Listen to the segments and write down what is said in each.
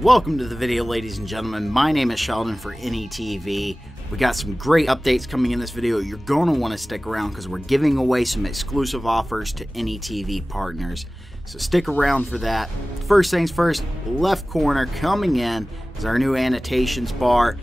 Welcome to the video, ladies and gentlemen. My name is Sheldon for any.TV. We got some great updates coming in this video. You're going to want to stick around because we're giving away some exclusive offers to any.TV partners. So stick around for that. First things first, left corner coming in is our new annotations bar.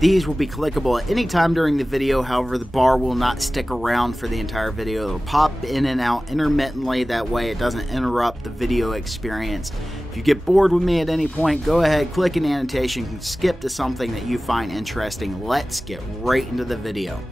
These will be clickable at any time during the video, however the bar will not stick around for the entire video. It'll pop in and out intermittently, that way it doesn't interrupt the video experience. If you get bored with me at any point, go ahead, click an annotation, and skip to something that you find interesting. Let's get right into the video.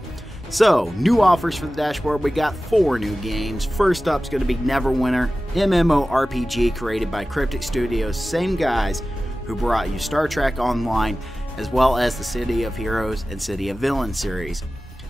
So, new offers for the dashboard. We got four new games. First up is going to be Neverwinter, MMORPG created by Cryptic Studios, same guys who brought you Star Trek Online as well as the City of Heroes and City of Villains series.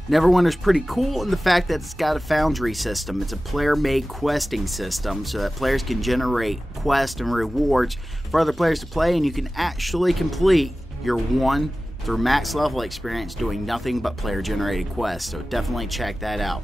Neverwinter's pretty cool in the fact that it's got a foundry system. It's a player-made questing system so that players can generate quests and rewards for other players to play and you can actually complete your one through max level experience doing nothing but player generated quests. So definitely check that out.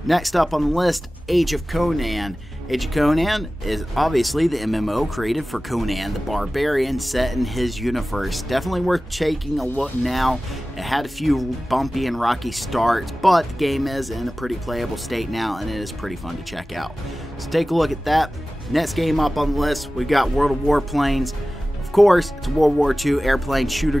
Next up on the list, Age of Conan. Age of Conan is obviously the MMO created for Conan the Barbarian set in his universe. Definitely worth taking a look now. It had a few bumpy and rocky starts, but the game is in a pretty playable state now and it is pretty fun to check out. So take a look at that. Next game up on the list, we've got World of Warplanes. Of course, it's a World War II airplane shooter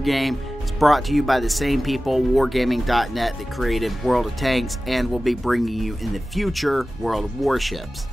game. It's brought to you by the same people, Wargaming.net, that created World of Tanks and will be bringing you in the future World of Warships.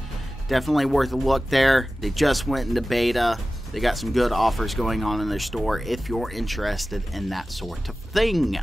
Definitely worth a look there. They just went into beta. They got some good offers going on in their store if you're interested in that sort of thing.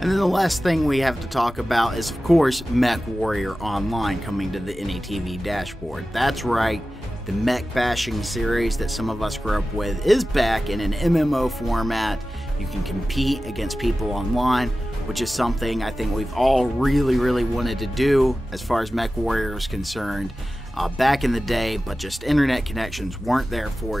And then the last thing we have to talk about is, of course, MechWarrior Online coming to the any.TV dashboard. That's right, the mech bashing series that some of us grew up with is back in an MMO format. You can compete against people online, which is something I think we've all really, really wanted to do as far as Mech Warrior is concerned uh, back in the day, but just internet connections weren't there for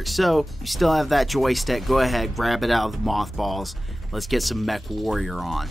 it. So you still have that joystick. Go ahead, grab it out of the mothballs. Let's get some MechWarrior on.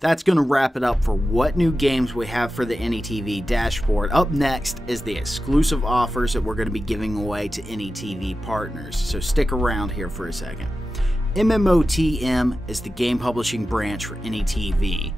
That's going to wrap it up for what new games we have for the any.TV dashboard. Up next is the exclusive offers that we're going to be giving away to any.TV partners. So stick around here for a second. MMOTM is the game publishing branch for any.TV.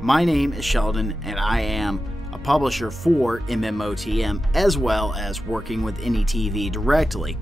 My name is Sheldon and I am a publisher for MMOTM, as well as working with any.TV directly.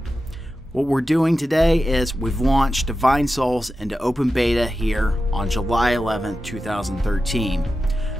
What we're doing today is we've launched Divine Souls into open beta here on July 11, 2013.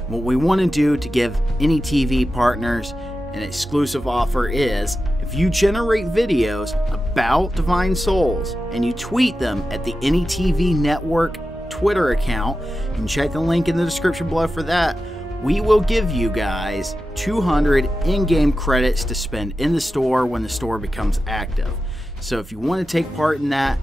What we want to do to give any.TV partners an exclusive offer is if you generate videos about Divine Souls and you tweet them at the NETV Network Twitter account, you can check the link in the description below for that we will give you guys 200 in-game credits to spend in the store when the store becomes active. So if you want to take part in that,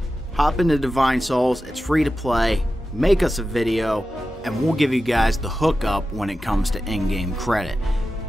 hop into Divine Souls. It's free to play. Make us a video and we'll give you guys the hookup when it comes to in-game credit.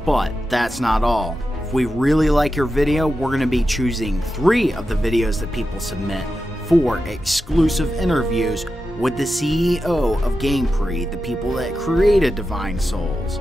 But that's not all. If we really like your video, we're going to be choosing three of the videos that people submit for exclusive interviews with the CEO of GamePre, the people that created Divine Souls,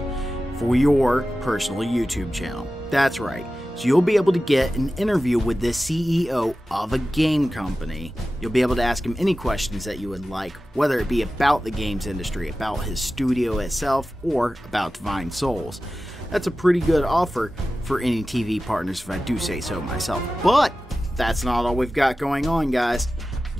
for your personal YouTube channel. That's right. So you'll be able to get an interview with the CEO of a game company. You'll be able to ask him any questions that you would like, whether it be about the games industry, about his studio itself, or about Divine Souls. That's a pretty good offer for any.TV partners if I do say so myself. But that's not all we've got going on, guys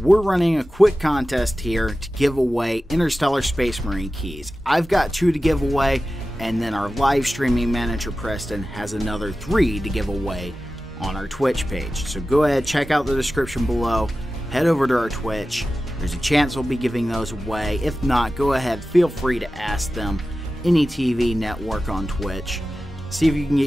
we're running a quick contest here to give away Interstellar Space Marine keys. I've got two to give away, and then our live streaming manager Preston has another three to give away on our Twitch page. So go ahead, check out the description below, head over to our Twitch. There's a chance we'll be giving those away. If not, go ahead, feel free to ask them. any.TV network on Twitch. See if you can get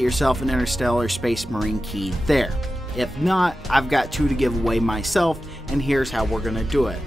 yourself an Interstellar Space Marine key there. If not, I've got two to give away myself, and here's how we're going to do it.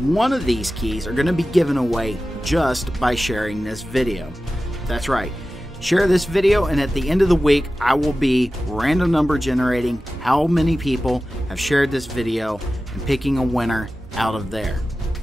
One of these keys are going to be given away just by sharing this video. That's right. Share this video, and at the end of the week, I will be random number generating how many people have shared this video and picking a winner out of there.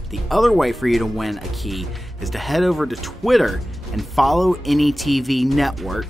The other way for you to win a key is to head over to Twitter and follow any.TV Network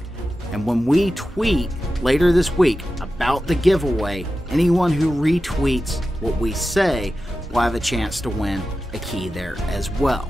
and when we tweet later this week about the giveaway anyone who retweets what we say will have a chance to win a key there as well.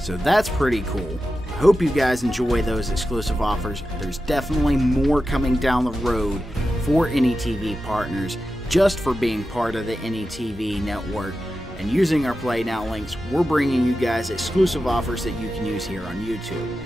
So that's pretty cool. Hope you guys enjoy those exclusive offers. There's definitely more coming down the road for any.TV partners just for being part of the any.TV network and using our Play Now links. We're bringing you guys exclusive offers that you can use here on YouTube.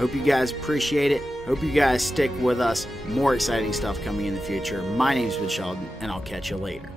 Hope you guys appreciate it. Hope you guys stick with us. More exciting stuff coming in the future. My name's Ben Sheldon, and I'll catch you later.